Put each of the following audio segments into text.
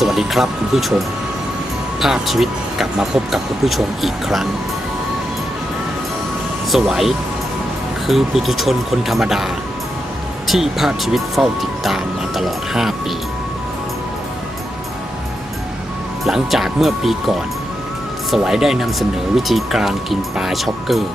สวัสดีครับคุณผู้ชม ภาพชีวิตกลับมาพบกับคุณผู้ชมอีกครั้ง สวัยคือปุถุชนคนธรรมดา ที่ภาพชีวิตเฝ้าติดตามมาตลอด 5 ปี หลังจากเมื่อปีก่อน สวัยได้นำเสนอวิธีการกินปลาช็อกเกอร์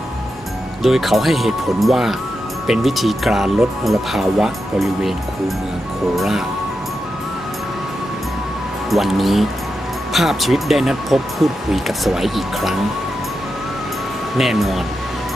โดยเขาให้เหตุผลว่าเป็นวิธีการลดมลภาวะบริเวณคูเมืองโคราช วันนี้ ภาพชีวิตได้นัดพบพูดคุยกับสวัยอีกครั้ง แน่นอน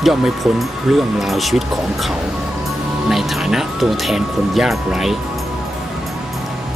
ย่อมไม่พ้นเรื่องราวชีวิตของเขา ในฐานะตัวแทนคนยากไร้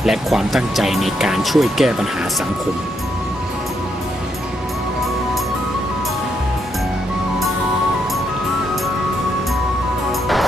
และความตั้งใจในการช่วยแก้ปัญหาสังคม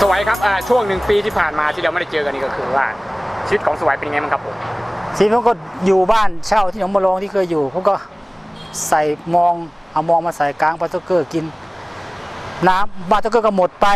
สวัยครับช่วงหนึ่งปีที่ผ่านมาที่เราไม่ได้เจอกันนี่ก็คือว่าชีวิตของสวัยเป็นยังไงบ้างครับผม ทีผมก็อยู่บ้านเช่าที่หนองบัวลองที่เคยอยู่ผมก็ใส่มองเอามองมาใส่กลางปลาตะเกอร์กิน น้ำปลาตะเกอร์ก็หมดไป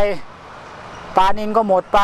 ปลานินก็หมดไป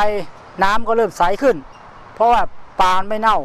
น้ำก็เริ่มใสขึ้น เพราะว่าปลาไม่เน่า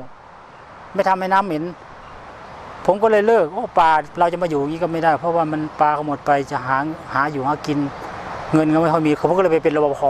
ไม่ทำให้น้ำเหม็นผมก็เลยเลิกโอ้ปลาเราจะมาอยู่อย่างนี้ก็ไม่ได้ เพราะว่ามันปลาก็หมดไปจะหาหาอยู่หากิน เงินก็ไม่ค่อยมีผมก็เลยไปเป็นรปภ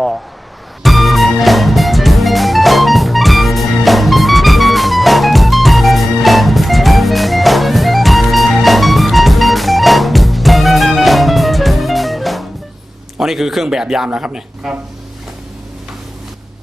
นี่คือเครื่องแบบยามแล้วครับเนี่ย ครับ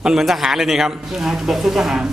มันเหมือนทหารเลยนี่ครับ เครื่องหาแบบชุดทหาร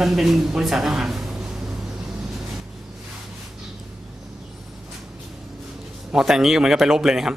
มันเป็นบริษัททหารอ๋อแต่งนี้ก็เหมือนกับไปลบเลยนะครับ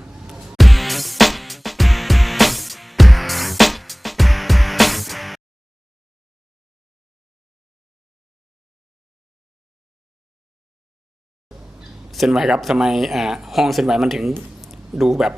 เส้นไหวครับทำไมอ่าห้องเส้นไหวมันถึงดูแบบ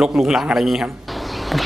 ลกลุงลังอะไรอย่างนี้ครับ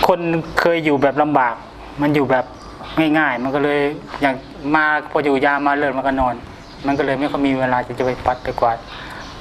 คนเคยอยู่แบบลำบาก มันอยู่แบบง่ายๆ มันก็เลยอย่างมาพออยู่ยามมาเลิกมันก็นอน มันก็เลยไม่ค่อยมีเวลาจะจะไปปัดไปกวาด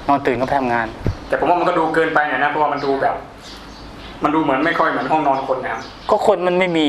นอนตื่นก็ไปทำงาน แต่ผมว่ามันก็ดูเกินไปหน่อยนะเพราะว่ามันดูแบบ มันดูเหมือนไม่ค่อยเหมือนห้องนอนคนนะครับก็คนมันไม่มี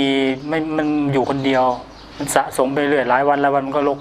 ไม่มันอยู่คนเดียว มันสะสมไปเรื่อยหลายวันหลายวันมันก็ลก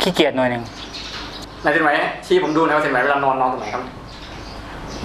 ขี้เกียจหน่อยหนึ่งในเส้นไหวที่ผมดูนะครับเส้นไหวเวลานอนนอนตรงไหนครับ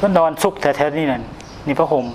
ก็นอนซุกแถวๆนี่นั่นนี่พระห่ม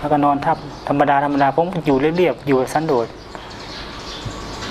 แล้วก็นอนทับธรรมดาธรรมดาผมอยู่เรียบๆอยู่สันโดษ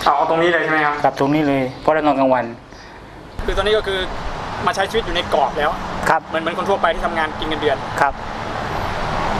เอาเอาตรงนี้เลยใช่ไหมครับกลับตรงนี้เลยเพราะเรานอนกลางวัน คือตอนนี้ก็คือมาใช้ชีวิตอยู่ในกรอบแล้วครับเหมือนเหมือนคนทั่วไปที่ทำงานกินเงินเดือนครับ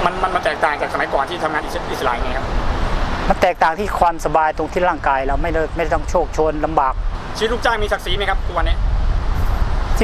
มันมันมันแตกต่างจากสมัยก่อนที่ทำงานอิสอิสระยังไงครับมันแตกต่างที่ความสบายตรงที่ร่างกายเราไม่ได้ไม่ได้ต้องโชคโชนลำบากชีวิตลูกจ้างมีศักดิ์ศรีไหมครับทุกวันนี้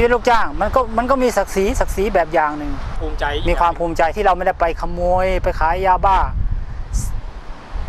ชีวิตลูกจ้างมันก็มันก็มีศักดิ์ศรีศักดิ์ศรีแบบอย่างหนึ่ง ภูมิใจอีกมีความภูมิใจที่เราไม่ได้ไปขโมย ไปขายยาบ้า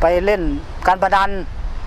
ไปเล่นการพนัน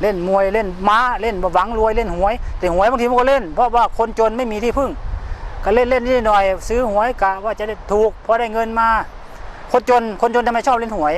เล่นมวยเล่นม้าเล่นหวังรวยเล่นหวย แต่หวยบางทีมันก็เล่น เพราะว่าคนจนไม่มีที่พึ่ง ก็เล่นเล่นนิดหน่อย ซื้อหวยกะว่าจะได้ถูกพอได้เงินมา คนจนคนจนทำไมชอบเล่นหวย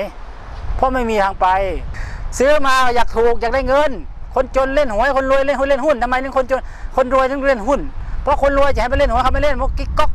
เพราะไม่มีทางไป ซื้อมาอยากถูกอยากได้เงิน คนจนเล่นหวยคนรวยเล่นหุ้นเล่นหุ้นทำไมถึงคนจนคนรวยถึงเล่นหุ้น เพราะคนรวยจะให้ไปเล่นหวยเขาไม่เล่นเพราะกิ๊กก๊อก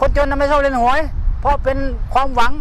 คนจนทำไมชอบเล่นหวย เพราะเป็นความหวัง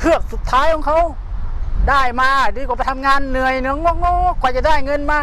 เฮือกสุดท้ายของเขา ได้มาดีกว่าไปทำงานเหนื่อยเนื้องงๆกว่าจะได้เงินมา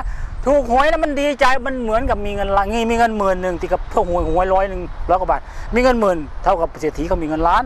ถูกหวยแล้วมันดีใจมันเหมือนกับมีเงินละงี้มีเงินหมื่นหนึ่งตีกับพวกหวยหวยร้อยหนึ่งร้อยกว่าบาทมีเงินหมื่นเท่ากับเศรษฐีเขามีเงินล้าน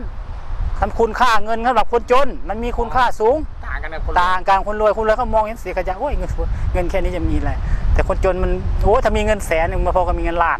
ทำคุณค่าเงินสำหรับคนจน มันมีคุณค่าสูง ต่างกันนะคนต่างกันคนรวยคนรวยเขามองเห็นเสียขยะโอ้ยเงินเงินแค่นี้จะมีอะไรแต่คนจนมันโอ้ถ้ามีเงินแสนหนึ่งมาพอกับมีเงินล้าน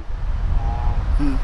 อืม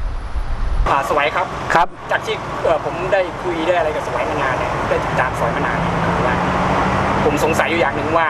อ่าสวัยครับ ครับ จากที่เอ่อผมได้คุยได้อะไรกับสวัยมานานเนี่ยได้ติดตามสวัยมานานเนี่ยคือว่าผมสงสัยอยู่อย่างหนึ่งว่า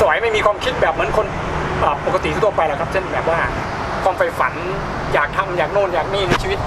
สวัยไม่มีความคิดแบบเหมือนคนอ่าปกติทั่วไปหรอกครับ เช่นแบบว่า ความใฝ่ฝันอยากทำอยากโน่นอยากนี่ในชีวิต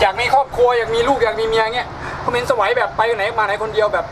อยากมีครอบครัวอยากมีลูกอยากมีเมียเงี้ยผมเห็นสวัยแบบไปไหนมาไหนคนเดียวแบบ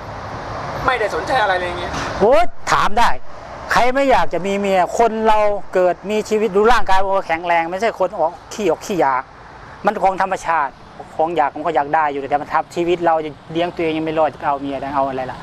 ไม่ได้สนใจอะไรเลยเงี้ย โอ้ยถามได้ใค รไม่อยากจะมีเมีย คนเราเกิดมีชีวิตดูร่างกายมันแข็งแรง ไม่ใช่คนออกขี้ออกขี้อยากมันของธรรมชาติของอยากของเขาอยากได้อยู่แต่มันทับชีวิตเราจะเลี้ยงตัวเองยังไม่รอดจะเอาเมียได้เอาอะไรล่ะ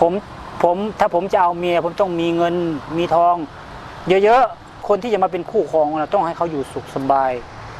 ผมผมถ้าผมจะเอาเมีย ผมต้องมีเงินมีทอง เยอะๆคนที่จะมาเป็นคู่ครองเราต้องให้เขาอยู่สุขสบาย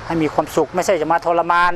ให้มีความสุขไม่ใช่จะมาทรมาน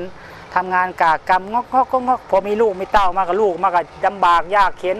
ทำงานกากกรรมงอกงอกงอกพอมีลูกมีเต้ามากับลูกมากับลำบากยากเข็น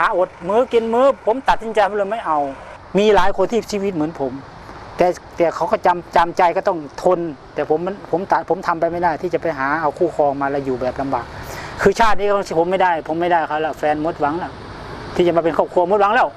หาอดมื้อกินมื้อผมตัดสินใจเลยไม่เอา มีหลายคนที่ชีวิตเหมือนผม แต่แต่เขาก็จำจำใจก็ต้องทน แต่ผมมันผมตัดผมทำไปไม่ได้ ที่จะไปหาเอาคู่ครองมาแล้วอยู่แบบลำบาก คือชาตินี้ก็ผมไม่ได้ ผมไม่ได้เขาแล้วแฟนหมดหวังแล้วที่จะมาเป็นครอบครัวหมดหวังแล้ว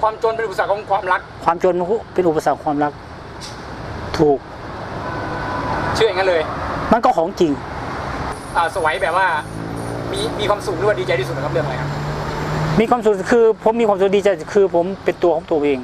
ความจนเป็นอุปสรรคของความรัก ความจนมันเป็นอุปสรรคความรัก ถูก เชื่ออย่างนั้นเลย มันก็ของจริงอ่าสวัยแบบว่ามีมีความสุขหรือว่าดีใจที่สุดนะครับเรื่องอะไรครับ มีความสุขคือ ผมมีความสุขดีใจคือผมเป็นตัวของตัวเอง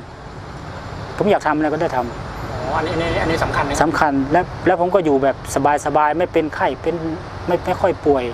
ผมอยากทำอะไรก็ได้ทำอ๋ออันนี้อันนี้อันนี้สำคัญนะสำคัญและแล้วผมก็อยู่แบบสบายๆไม่เป็นไข้เป็นไม่ไม่ค่อยป่วย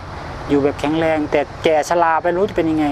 อยู่แบบแข็งแรง แต่แก่ชราไปรู้จะเป็นยังไง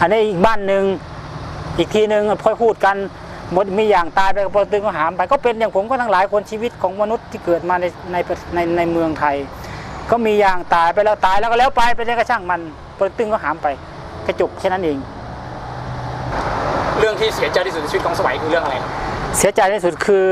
อันนี้อีกบ้านหนึ่งอีกทีหนึ่งพอพูดกันหมดมีอย่างตายไปก็ปตึงก็หามไปก็เป็นอย่างผมก็ทั้งหลายคนชีวิตของมนุษย์ที่เกิดมาในในในในเมืองไทย ก็มีอย่างตายไปแล้วตายแล้วก็แล้วไปไปได้ก็ช่างมันปตึงก็หามไป กระจกแค่นั้นเอง เรื่องที่เสียใจที่สุดในชีวิตของสวัยคือเรื่องอะไรครับเสียใจที่สุดคือ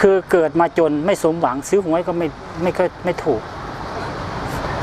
คือเกิดมาจนไม่สมหวังซื้อหวยก็ไม่ไม่เคยไม่ถูก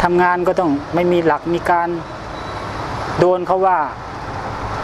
ทำงานก็ต้องไม่มีหลักมีการโดนเขาว่า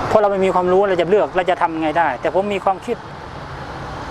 เพราะเราไม่มีความรู้เราจะเลือกเราจะทำยังไงได้ แต่ผมมีความคิด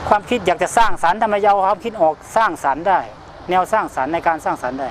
ความคิดอยากจะสร้างสรรค์ทำไมเอาความคิดออกสร้างสรรค์ได้ แนวสร้างสรรค์ในการสร้างสรรค์ได้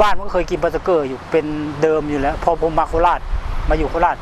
บ้านผมก็เคยกินปลาสเกอร์อยู่เป็นเดิมอยู่แล้ว พอผมมาโคราชมาอยู่โคราช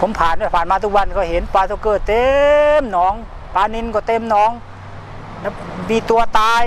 ผมผ่านไปผ่านมาทุกวันก็เห็นปลาสเกอร์เต็มหนองปลานินก็เต็มหนองแล้วมีตัวตาย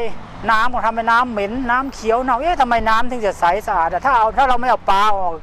น้ำก็ทำเป็นน้ำเหม็นน้ำเขียวเน่าเอ๊ะทำไมน้ำถึงจะใสสะอาดอะถ้าเอาถ้าเราไม่เอาปลาออก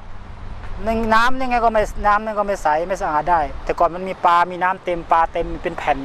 น้ำยังไงก็ไม่น้ำมันก็ไม่ใสไม่สะอาดได้ แต่ก่อนมันมีปลา มีน้ำเต็มปลาเต็มเป็นแผ่น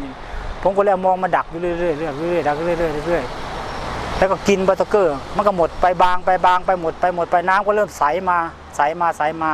ผมก็เลยมองมาดักเรื่อยๆเรื่อยๆเรื่อยๆดักเรื่อยๆเรื่อยๆ แล้วก็กินบัตเตอร์เกอร์ มันก็หมดไปบางไปบางไปหมดไปหมดไปน้ำก็เริ่มใสมาใสมาใสมา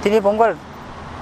ทีนี้ผมก็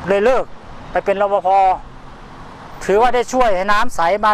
เลยเลิกไปเป็นรปภถือว่าได้ช่วยให้น้ำใสมา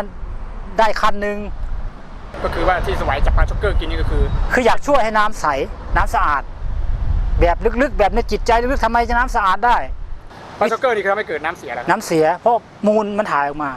ได้คันหนึ่งก็คือว่าที่สวัยจับปลาช็อกเกอร์กินนี่ก็คือ คืออยากช่วยให้น้ำใสน้ำสะอาด แบบลึกๆ แบบในจิตใจลึกๆทำไมจะน้ำสะอาดได้ปลาช็อกเกอร์นี่คือทำให้เกิดน้ำเสียแล้วครับน้ำเสียเพราะมูลมันถ่ายออกมา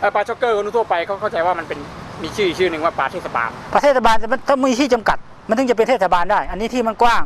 เอ่อปลาช็อกเกอร์คนทั่วไปเขาเข้าใจว่ามันเป็น มีชื่ออีกชื่อหนึ่งว่าปลาเทศบาลประเทศบาลมันต้องมีที่จำกัด มันถึงจะเป็นเทศบาลได้ อันนี้ที่มันกว้าง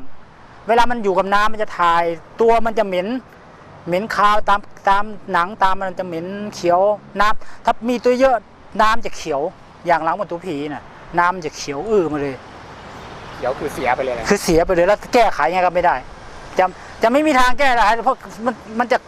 เวลามันอยู่กับน้ำมันจะถ่าย ตัวมันจะเหม็น เหม็นคาวตามตามหนังตามมันจะเหม็นเขียวน้ำถ้ามีตัวเยอะน้ำจะเขียว อย่างหลังมันตัวผีน่ะ น้ำมันจะเขียวอื้อมาเลย เดี๋ยวคือเสียไปเลยนะคือเสียไปเลยแล้วแก้ไขยังไงก็ไม่ได้ จะจะไม่มีทางแก้ได้เพราะมันมันจะ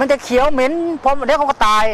มันจะเขียวเหม็นพอเดี๋ยวเขาก็ตาย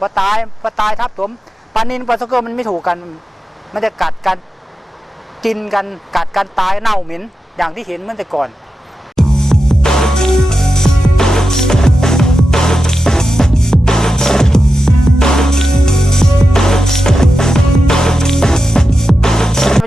พอตายพอตายทับถมป ลานินปลาสกเกอร์มันไม่ถูกกัน มันจะกัดกันกินกันกัดกันตายเน่าเหม็นอย่างที่เห็นเมื่อแต่ก่อน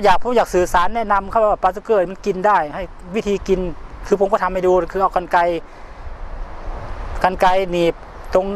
อยากผมอยากสื่อสารแนะนำเขาว่าปลาสกเกอร์มันกินได้ ให้วิธีกินคือผมก็ทำให้ดูคือเอากันไกรกันไกรหนีบตรง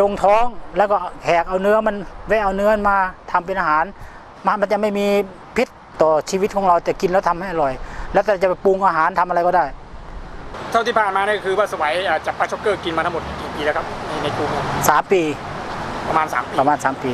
ตรงท้องแล้วก็แหกเอาเนื้อมันไว้เอาเนื้อมาทำเป็นอาหารมันมันจะไม่มีพิษต่อชีวิตของเราแต่กินแล้วทำให้อร่อย แล้วแต่จะไปปรุงอาหารทำอะไรก็ได้ เท่าที่ผ่านมาเนี่ยคือว่าสวัยเอ่อจับปลาช็อกเกอร์กินมาทั้งหมดกี่ปีแล้วครับในในกรุงเนี่ยสามปีประมาณสามปีประมาณสามปี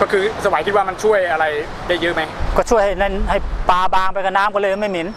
ก็คือสวัยคิดว่ามันช่วยอะไรได้เยอะไหมก็ช่วยให้นั่นให้ปลาบางไปกับน้ำก็เลยไม่เหม็น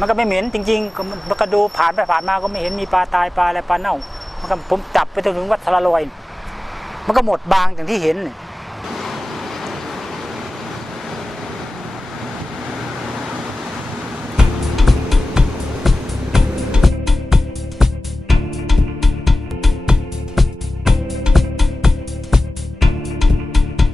มันก็ไม่เหม็นจริงๆก็มันมันก็ดูผ่านไปผ่านมาก็ไม่เห็นมีปลาตายปลาอะไรปลาเน่ามันก็ ผมจับไปจนถึงวัดทรลอย มันก็หมดบางอย่างที่เห็น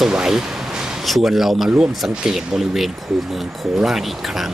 สวัย ชวนเรามาร่วมสังเกตบริเวณคูเมืองโคราชอีกครั้ง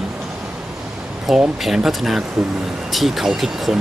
พร้อมแผนพัฒนาคูเมืองที่เขาคิดค้น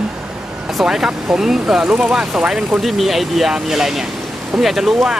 สวัยครับผมเอ่อรู้มาว่าสวัยเป็นคนที่มีไอเดียมีอะไรเนี่ย ผมอยากจะรู้ว่า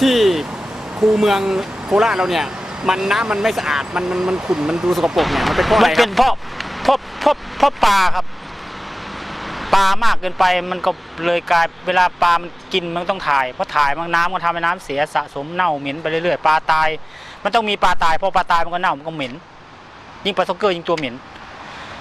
ที่คูเมืองโคราชเราเนี่ย มันน้ำมันไม่สะอาดมันมันมันขุ่นมันดูสกปรกเนี่ยมันเป็นเพราะอะมัไรนคเป็รับนเพราะเพราะเพราะเพราะปลาครับ ปลามากเกินไปมันก็เลยกลายเวลาปลามันกินมันต้องถ่ายเพราะถ่ายมันน้ำก็ทำให้น้ำเสียสะสมเน่าเหม็นไปเรื่อยๆปลาตาย มันต้องมีปลาตายเพราะปลาตายมันก็เน่ามันก็เหม็นยิ่งปลาซ็อกเกอร์ยิ่งตัวเหม็น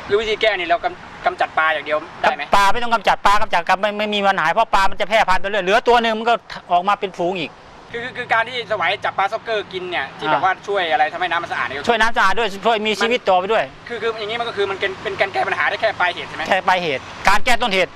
หรือวิธีแก้นี่เรากำกำจัดปลาอย่างเดียวได้ไหมปลาไม่ต้องกำจัดปลากำจัดกับไม่ไม่มีปัญหาเพราะปลามันจะแพร่พันธุ์ไปเรื่อยเหลือตัวหนึ่งมันก็ออกมาเป็นฝูงอีก คือคือคือการที่สวายจับปลาซ็อกเกอร์กินเนี่ยที่อ่าแบบว่าช่วยอะไรทำให้น้ำมันสะอาดเนี่ยช่วยน้ำสะอาดด้วยช่วยมีชีวิตต่อไปด้วยคือคืออย่างนี้มันก็คือมันเป็นเป็นการแก้ปัญหาได้แค่ปลายเหตุใช่ไหมแค่ปลายเหตุ การแก้ต้นเหตุ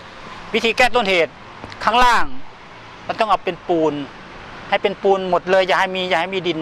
วิธีแก้ต้นเหตุข้างล่าง มันต้องเอาเป็นปูน ให้เป็นปูนหมดเลยอย่าให้มีอย่าให้มีดิน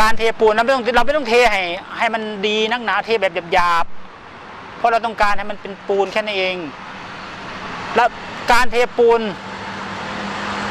การเทปูนเราไม่ต้องเราไม่ต้องเทให้ให้มันดีนักหนาเทแบบหยาบๆเพราะเราต้องการให้มันเป็นปูนแค่นั้นเอง แล้วการเทปูน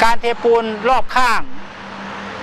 การเทปูนรอบข้าง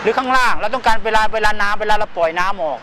หรือข้างล่างเราต้องการเวลาเวลาน้ำเวลาเราปล่อยน้ำออก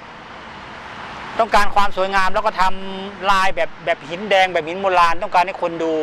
ต้องการความสวยงามแล้วก็ทำลายแบบแบบหินแดงแบบหินโบราณต้องการให้คนดู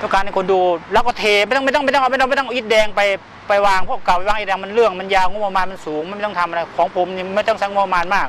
ต้องการให้คนดู แล้วก็เทไม่ต้องไม่ต้องไม่ต้องเอาไม่ต้องไม่ต้องอิฐแดงไปไปวางพราะเก่าไปวางอิฐแดงมันเรื่องมันยาวงบประมาณมันสูงไม่ต้องทำอะไรของผมนี่ไม่ต้องใช้งบประมาณมาก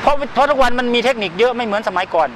เพราะเพราะทุกวันมันมีเทคนิคเยอะไม่เหมือนสมัยก่อน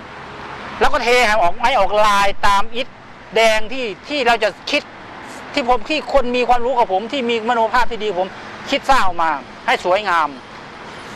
แล้วก็เทให้ออกให้ออกลายตามอิฐ แดงที่ที่เราจะคิดที่ผมที่คนมีความรู้กับผม ที่มีมโนภาพที่ดีผม คิดสร้างออกมา ให้สวยงาม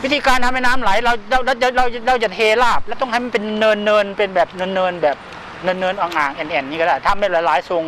วิธีการทำให้น้ำไหลเราเราเราเราเราเราจะเทราบ แล้วต้องให้มันเป็นเนินเนินเป็นแบบเนินเนินแบบเนินเนินอ่างๆแอนแอนนี่ก็ได้ทำให้หลายๆทรง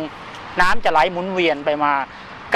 น้ำจะไหลหมุนเวียนไปมา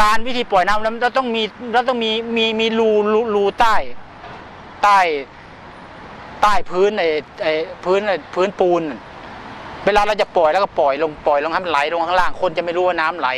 การวิธีปล่อยน้ำแล้วเราต้องมีเราต้องมีมีมีรูรูรูใต้ใต้ใต้พื้นไอ้ไอ้พื้นไอ้พื้นปูน เวลาเราจะปล่อยแล้วก็ปล่อยลงปล่อยลงให้มันไหลลงข้างล่างคนจะไม่รู้ว่าน้ำไหล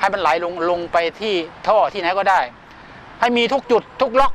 ให้มันไหลลงลงไปที่ท่อที่ไหนก็ได้ ให้มีทุกจุดทุกล็อก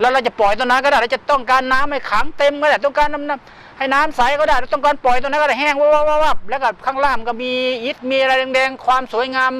แล้วเราจะปล่อยตัวนั้นก็ได้เราจะต้องการน้ำให้ขังเต็มก็ได้ต้องการน้ำน้ำให้น้ำใสก็ได้เราต้องการปล่อยตัวนั้นก็ได้แห้งวับวับวับวับแล้วก็ข้างล่างก็มีอิฐมีอะไรแดงๆความสวยงาม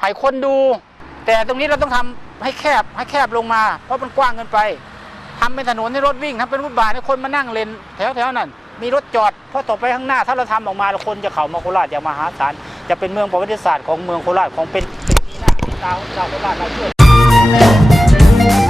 ให้คนดู แต่ตรงนี้เราต้องทำให้แคบให้แคบลงมา เพราะมันกว้างเกินไปทำเป็นถนนให้รถวิ่งทำเป็นฟุตบาทให้คนมานั่งเลนแถวๆนั้น มีรถจอดเพราะต่อไปข้างหน้า ถ้าเราทำออกมาเราคนจะเข้ามาโคราชอย่างมหาศาลจะเป็นเมืองประวัติศาสตร์ของเมืองโคราชของเป็นเป็นปีหน้าที่ดาวดาวโคราชเราช่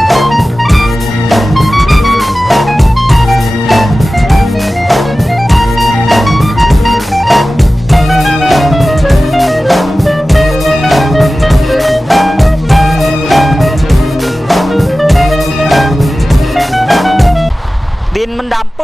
อ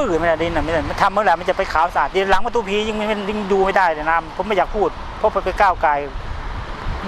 นมันดำปื้อไม่ได้ดินอะไม่ได้มันทำเมื่อไหร่มันจะไปขาวสะอาดดินหลังประตูผียิ่งไม่ยิ่งดูไม่ได้เลยนะผมไม่อยากพูด เพราะไปก้าวไกล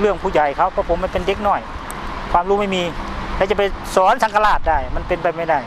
เรื่องผู้ใหญ่เขาเพราะผมมันเป็นเด็กน้อย ความรู้ไม่มีแล้วจะไปสอนสังฆราชได้ มันเป็นไปไม่ได้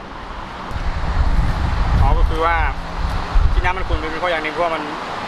อ๋อก็คือว่าที่น้ำมันขุ่นเป็นเพราะอย่างหนึ่งเพราะว่ามัน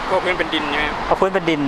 เพราะพื้นเป็นดินใช่ไหมเพราะพื้นเป็นดิน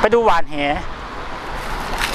ไปดูหวานแห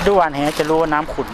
ดูหวานแหจะรู้ว่าน้ำขุ่น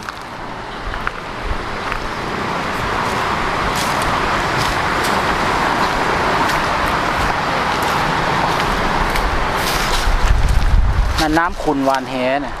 นั่นน้ำขุนหวานแหเนี่ย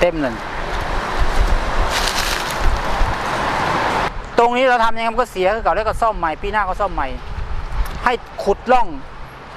เต็มเลยตรงนี้เราทำยังไงมันก็เสียคือเก่าแล้วก็ซ่อมใหม่ปีหน้าก็ซ่อมใหม่ ให้ขุดร่อง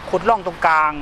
ขุดร่องตรงกลาง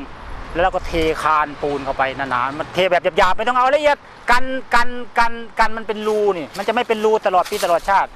แล้วเราก็เทคานปูนเข้าไปหนาๆมันเทแบบหยาบๆไม่ต้องเอาละเอียดกันกันกันกันมันเป็นรูนี่ มันจะไม่เป็นรูตลอดปีตลอดชาติ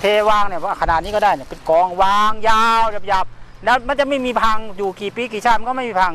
เทวางเนี่ยว่าขนาดนี้ก็ได้เนี่ยเป็นกองวางยาวหยาบๆแล้วมันจะไม่มีพังอยู่กี่ปีกี่ชาติมันก็ไม่มีพัง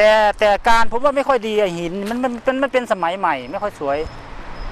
แต่แต่การผมว่าไม่ค่อยดีหินมันมันมันมันเป็นสมัยใหม่ ไม่ค่อยสวย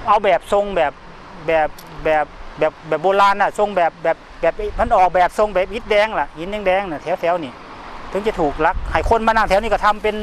เอาแบบทรงแบบแบบแบบแบบแบบโบราณน่ะทรงแบบแบบแบบมันออกแบบทรงแบบอิฐแดงล่ะหินแดงๆน่ะแถวแถวๆนี่ถึงจะถูกลักให้คนมานั่งแถวนี้ก็ทำเป็น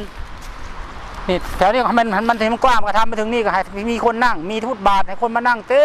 นี่แถวนี้มันมันมันมันกว้างก็ทำไปถึงนี่ก็ให้มีคนนั่ง มีทุตบาทให้คนมานั่งเต็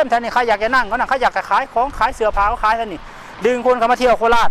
มแถวนี้ใครอยากจะนั่งก็นั่งใครอยากจะขายของขายเสื้อผ้าก็ขายแถวนี้ดึงคนเข้ามาเที่ยวโคราช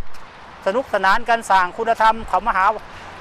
สนุกสนานกันสร้างคุณธรรมเขามาหา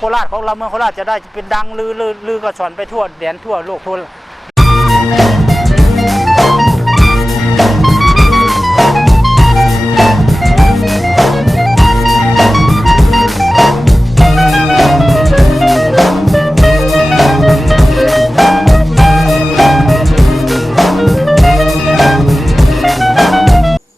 โคราชของเราเมืองโคราชจะได้เป็นดังลือลือลือกระชอนไปทั่วแดนทั่วโลกทั่ว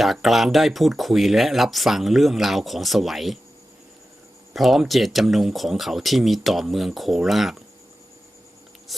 จากการได้พูดคุยและรับฟังเรื่องราวของสวัย พร้อมเจตจำนงของเขาที่มีต่อเมืองโคราช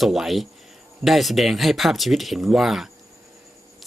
สวยได้แสดงให้ภาพชีวิตเห็นว่า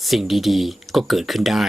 สิ่งดีๆ ก็เกิดขึ้นได้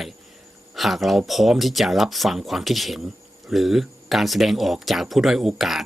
หากเราพร้อมที่จะรับฟังความคิดเห็น หรือการแสดงออกจากผู้ด้อยโอกาส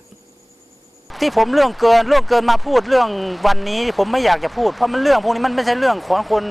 ที่ผมเรื่องเกินเรื่องเกินมาพูดเรื่องวันนี้ผมไม่อยากจะพูดเพราะมันเรื่องพวกนี้มันไม่ใช่เรื่องของคน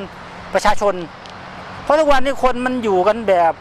ประชาชน เพราะทุกวันนี้คนมันอยู่กันแบบ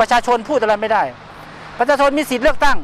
ประชาชนพูดอะไรไม่ได้ ประชาชนมีสิทธิ์เลือกตั้ง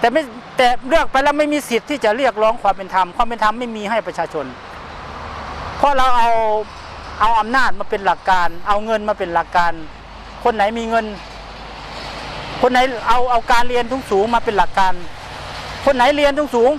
แต่ไม่แต่เลือกไปแล้วไม่มีสิทธิ์ที่จะเรียกร้องความเป็นธรรมความเป็นธรรมไม่มีให้ประชาชน เพราะเราเอาเอาอำนาจมาเป็นหลักการ เอาเงินมาเป็นหลักการ คนไหนมีเงิน คนไหนเอาเอาการเรียนทุงสูงมาเป็นหลักการ คนไหนเรียนทุงสูง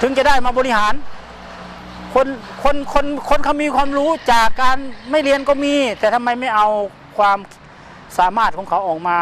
ถึงจะได้มาบริหาร คนคนคนคนเขามีความรู้จากการไม่เรียนก็มี แต่ทำไมไม่เอาความสามารถของเขาออกมา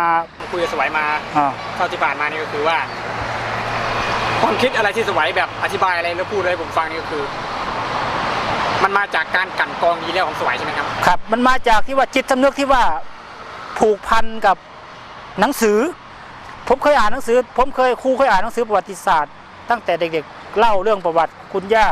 คุยกับสวัยมาอ่า เท่าที่ผ่านมานี่ก็คือว่า ความคิดอะไรที่สวัยแบบอธิบายอะไรแล้วพูดอะไรให้ผมฟังนี่ก็คือ มันมาจากการกลั่นกรองดีแล้วของสวัยใช่ไหมครับ ครับ มันมาจากที่ว่าจิตสำนึกที่ว่าผูกพันกับหนังสือ ผมเคยอ่านหนังสือ ผมเคยครูเคยอ่านหนังสือประวัติศาสตร์ ตั้งแต่เด็กๆ เล่าเรื่องประวัติคุณย่า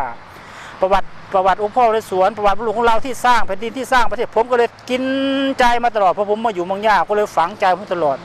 ประวัติประวัติองค์พ่อในสวน ประวัติบุรุษของเราที่สร้างแผ่นดินที่สร้างประเทศ ผมก็เลยกินใจมาตลอดเพราะผมมาอยู่เมืองย่าก็เลยฝังใจผมตลอด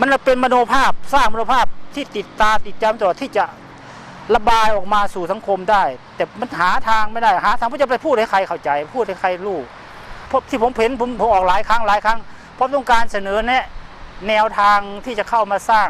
มันเป็นมโนภาพสร้างมโนภาพที่ติดตาติดจำตลอดที่จะระบายออกมาสู่สังคมได้ แต่มันหาทางไม่ได้หาทางเพื่อจะไปพูดให้ใครเข้าใจ พูดให้ใครรู้พราะที่ผมเห็นผมผมออกหลายครั้งหลายครั้งเพราะต้องการเสนอแนะแนวทางที่จะเข้ามาสร้าง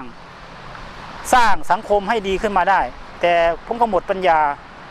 สร้างสังคมให้ดีขึ้นมาได้ แต่ผมก็หมดปัญญา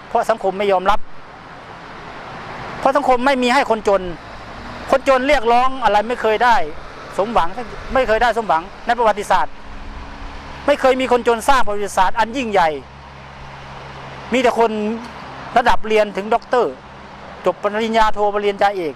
เพราะสังคมไม่ยอมรับ เพราะสังคมไม่มีให้คนจน คนจนเรียกร้องอะไรไม่เคยได้ สมหวังไม่เคยได้สมหวังในประวัติศาสตร์ ไม่เคยมีคนจนสร้างประวัติศาสตร์อันยิ่งใหญ่ มีแต่คนระดับเรียนถึงด็อกเตอร์จบปริญญาโทปริญญาเอก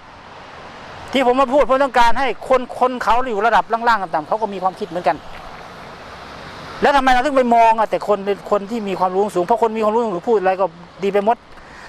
ที่ผมมาพูดเพราะต้องการให้คนคนเขาอยู่ระดับล่างๆต่ำๆเขาก็มีความคิดเหมือนกัน แล้วทำไมเราถึงไปมองอะแต่คนคนที่มีความรู้สูงเพราะคนมีความรู้สูงพูดอะไรก็ดีไปหมด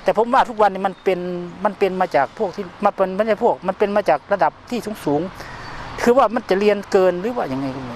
แต่ผมว่าทุกวันนี้มันเป็นมันเป็นมาจากพวกที่มาเป็นไม่ใช่พวก มันเป็นมาจากระดับที่สูงสูง คือว่ามันจะเรียนเกินหรือว่ายังไงก็ไม่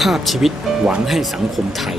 ภาพชีวิตหวังให้สังคมไทย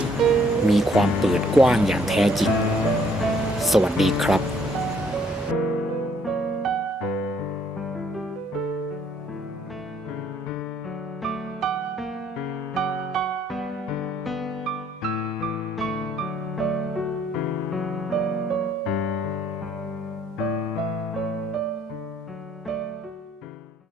มีความเปิดกว้างอย่างแท้จริง สวัสดีครับ